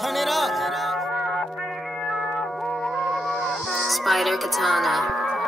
Turn it up. Spider Katana.